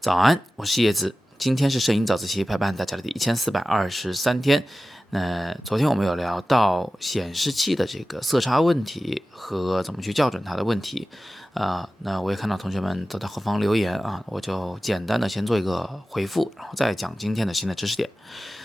早安，我是叶子。今天是摄影早自习陪伴大家的第一千四百二十三天。那昨天我们有聊到显示器的这个色差问题和怎么去校准它的问题啊。那我也看到同学们都在后方留言啊，我就简单的先做一个回复，然后再讲今天的新的知识点。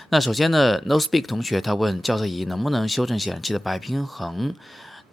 那首先呢，No Speak 同学他问校色仪能不能修正显示器的白平衡？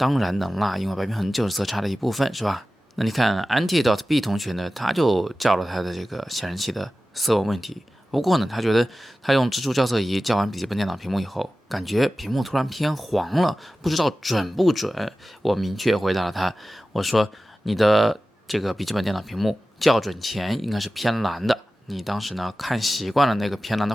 当然能啦，因为白平衡就是色差的一部分，是吧？那你看 Anti Dot B 同学呢，他就校了他的这个显示器的色温问题。不过呢，他觉得他用支柱校色仪校完笔记本电脑屏幕以后，感觉屏幕突然偏黄了，不知道准不准。我明确回答了他，我说你的这个笔记本电脑屏幕校准前应该是偏蓝的，你当时呢看习惯了那个偏蓝的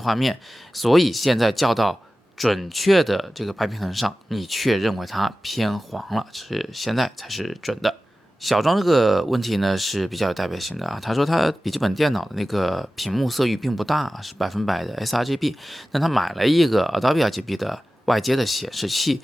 画面，所以现在校到准确的这个白平衡上，你却认为它偏黄了，是现在才是准的。小庄这个问题呢是比较有代表性的啊，他说他笔记本电脑的那个屏幕色域并不大，是百分百的 sRGB，但他买了一个 Adobe RGB 的外接的显示器，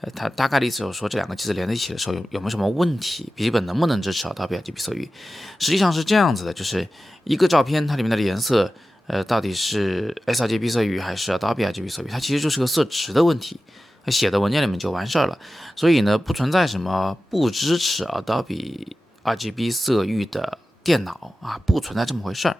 呃，他大概的意思就是说这两个机子连在一起的时候有有没有什么问题，笔记本能不能支持 Adobe RGB 色域？实际上是这样子的，就是一个照片它里面的颜色，呃，到底是 sRGB 色域还是 Adobe RGB 色域，它其实就是个色值的问题。写的文件里面就完事儿了，所以呢，不存在什么不支持 Adobe RGB 色域的电脑啊，不存在这么回事儿。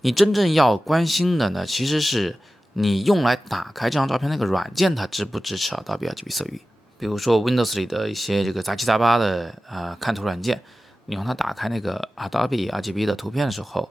你真正要关心的呢，其实是你用来打开这张照片那个软件，它支不支持 Adobe RGB 色域。比如说 Windows 里的一些这个杂七杂八的啊看图软件，你用它打开那个 Adobe RGB 的图片的时候，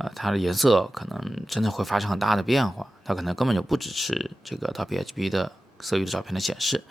啊，它的颜色可能真的会发生很大的变化，它可能根本就不支持这个 Adobe RGB 的。色域的照片的显示，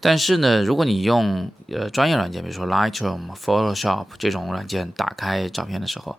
但是呢，如果你用呃专业软件，比如说 Lightroom、Photoshop 这种软件打开照片的时候，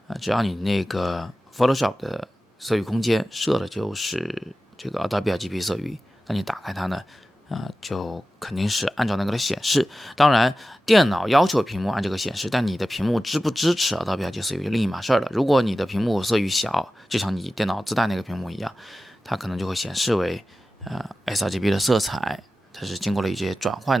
呃，只要你那个 Photoshop 的色域空间设的就是这个 Adobe RGB 色域，那你打开它呢，啊，就肯定是按照那个来显示。当然，电脑要求屏幕按这个显示，但你的屏幕支不支持 Adobe RGB 色域就另一码事儿了。如果你的屏幕色域小，就像你电脑自带那个屏幕一样，它可能就会显示为。啊，sRGB 的色彩它是经过了一些转换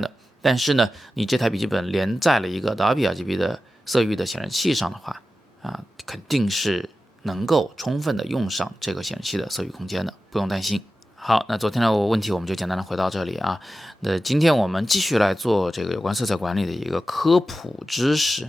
的，但是呢，你这台笔记本连在了一个 Dolby RGB 的色域的显示器上的话，啊，肯定是能够充分的用上这个显示器的色域空间的，不用担心。好，那昨天的问题我们就简单的回到这里啊。那今天我们继续来做这个有关色彩管理的一个科普知识。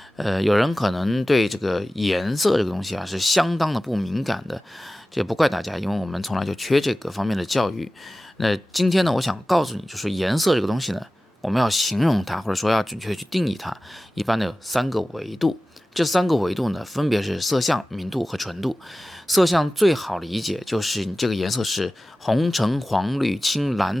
呃，有人可能对这个颜色这个东西啊是相当的不敏感的。这也不怪大家，因为我们从来就缺这个方面的教育。那今天呢，我想告诉你，就是颜色这个东西呢，我们要形容它，或者说要准确去定义它，一般的有三个维度。这三个维度呢，分别是色相、明度和纯度。色相最好理解就是你这个颜色是红橙黄绿青蓝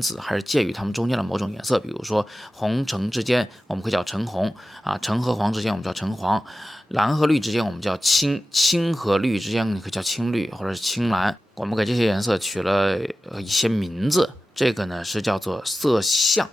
紫，还是介于它们中间的某种颜色。比如说红橙之间，我们可以叫橙红啊；橙和黄之间，我们叫橙黄；蓝和绿之间，我们叫青；青和绿之间，你可以叫青绿或者是青蓝。我们给这些颜色取了呃一些名字，这个呢是叫做色相。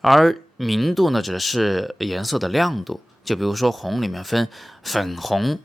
而明度呢指的是颜色的亮度，就比如说红里面分粉红，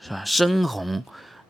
是吧？深红。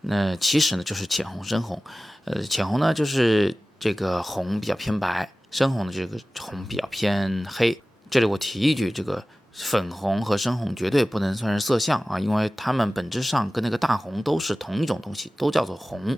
那其实呢，就是浅红、深红，呃，浅红呢就是这个红比较偏白，深红的这个红比较偏黑。这里我提一句，这个粉红和深红绝对不能算是色相啊，因为它们本质上跟那个大红都是同一种东西，都叫做红。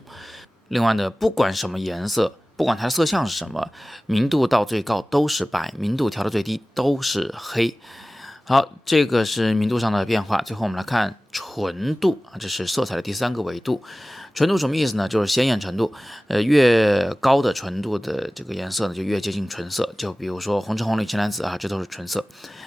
另外呢，不管什么颜色，不管它的色相是什么，明度到最高都是白，明度调到最低都是黑。好，这个是明度上的变化。最后我们来看纯度啊，这是色彩的第三个维度。纯度什么意思呢？就是鲜艳程度。呃，越高的纯度的这个颜色呢，就越接近纯色。就比如说红橙黄绿青蓝紫啊，这都是纯色。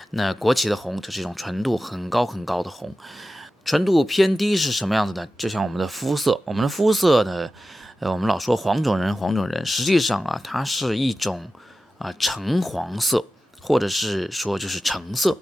那国旗的红，这是一种纯度很高很高的红。纯度偏低是什么样子呢？就像我们的肤色，我们的肤色呢，呃，我们老说黄种人黄种人，实际上啊，它是一种啊橙黄色，或者是说就是橙色。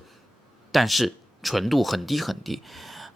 但是纯度很低很低，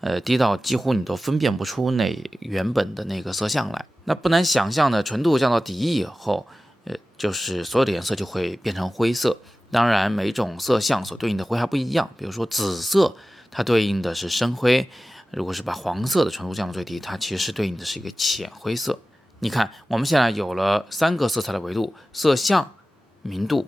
呃，低到几乎你都分辨不出那原本的那个色相来。那不难想象呢，纯度降到底以后，呃，就是所有的颜色就会变成灰色。当然，每种色相所对应的灰还不一样。比如说紫色，它对应的是深灰；如果是把黄色的纯度降到最低，它其实是对应的是一个浅灰色。你看，我们现在有了三个色彩的维度：色相、明度。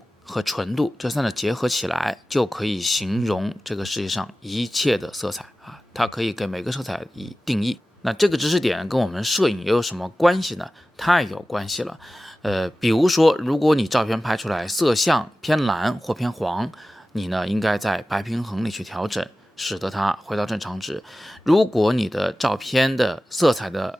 和纯度这三者结合起来，就可以形容这个世界上一切的色彩啊！它可以给每个色彩以定义。那这个知识点跟我们摄影又有什么关系呢？太有关系了。呃，比如说，如果你照片拍出来色相偏蓝或偏黄，你呢应该在白平衡里去调整，使得它回到正常值。如果你的照片的色彩的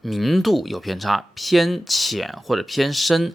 明度有偏差，偏浅或者偏深。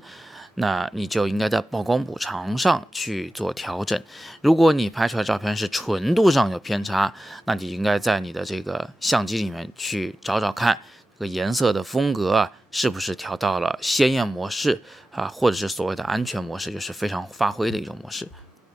那你就应该在曝光补偿上去做调整。如果你拍出来照片是纯度上有偏差，那你应该在你的这个相机里面去找找看，这个颜色的风格啊，是不是调到了鲜艳模式啊，或者是所谓的安全模式，就是非常发挥的一种模式。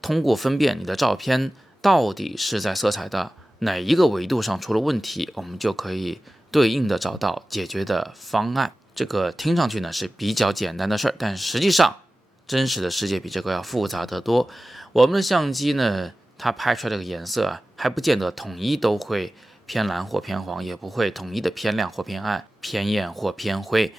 通过分辨你的照片到底是在色彩的哪一个维度上出了问题，我们就可以对应的找到解决的方案。这个听上去呢是比较简单的事儿，但实际上，真实的世界比这个要复杂得多。我们的相机呢，它拍出来这个颜色啊，还不见得统一都会偏蓝或偏黄，也不会统一的偏亮或偏暗、偏艳或偏灰。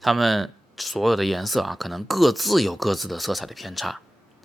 它们所有的颜色啊，可能各自有各自的色彩的偏差，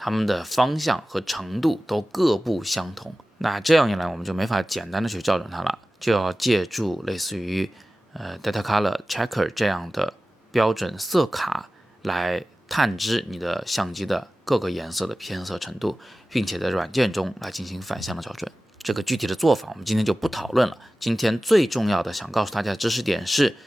它们的方向和程度都各不相同。那这样一来，我们就没法简单的去校准它了，就要借助类似于呃 Data Color Checker 这样的。标准色卡来探知你的相机的各个颜色的偏色程度，并且在软件中来进行反向的校准。这个具体的做法我们今天就不讨论了。今天最重要的想告诉大家的知识点是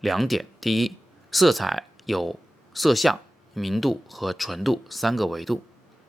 两点：第一，色彩有色相、明度和纯度三个维度；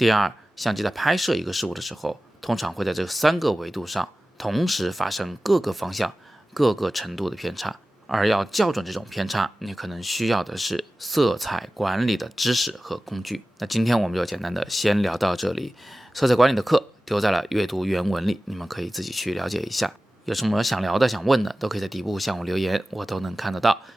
第二，相机在拍摄一个事物的时候，通常会在这三个维度上同时发生各个方向、各个程度的偏差。而要校准这种偏差，你可能需要的是色彩管理的知识和工具。那今天我们就简单的先聊到这里。色彩管理的课丢在了阅读原文里，你们可以自己去了解一下。有什么想聊的、想问的，都可以在底部向我留言，我都能看得到。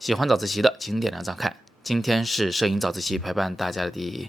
喜欢早自习的，请点亮赞看。今天是摄影早自习陪伴大家的第